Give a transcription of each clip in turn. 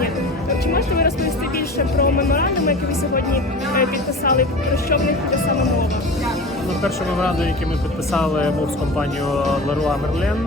Ні. Чи можете ви розповісти більше про меморандум, який ви сьогодні е, підписали, про що в них буде саме мова? Ну, перший меморандум, який ми підписали, був з компанією Leroy Merlin,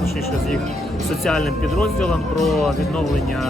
точніше з їх соціальним підрозділом про відновлення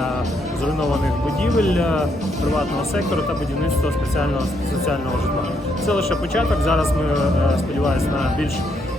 зруйнованих будівель е, приватного сектору та будівництво спеціального соціального житла. Це лише початок. Зараз ми е, сподіваємося на більш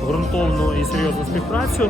ґрунтовну і серйозну співпрацю.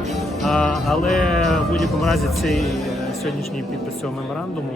Але в будь-якому разі цей е, сьогоднішній підпис цього меморандуму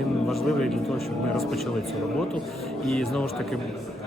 він важливий для того, щоб ми розпочали цю роботу. І знову ж таки,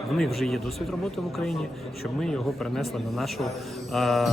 в них вже є досвід роботи в Україні, щоб ми його перенесли на нашу е,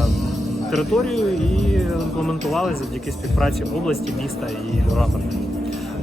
територію і імплементували завдяки співпраці області, міста і Леруа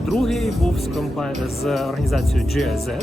Другий був з компа- з організацією GIZ,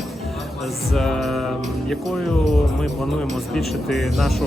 з е, якою ми плануємо збільшити нашу,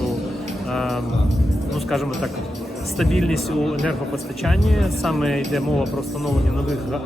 е, ну скажімо так, стабільність у енергопостачанні. Саме йде мова про встановлення нових е,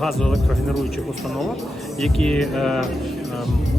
газоелектрогенеруючих установок, які е, е,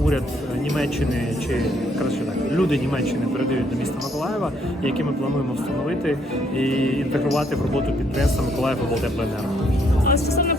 уряд Німеччини чи краще так, люди Німеччини передають до міста Миколаєва, які ми плануємо встановити і інтегрувати в роботу підприємства Миколаїв Облтеплоенерго. Стосовно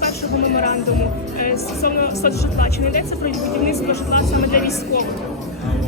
меморандуму, е, стосовно соцжитла, чи не йдеться про будівництво житла саме для військових?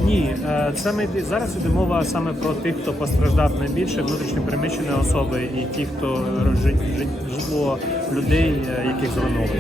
Ні, е, це зараз іде мова саме про тих, хто постраждав найбільше, внутрішньо переміщені особи і ті, хто жи- житло людей, е, яких зруйновано.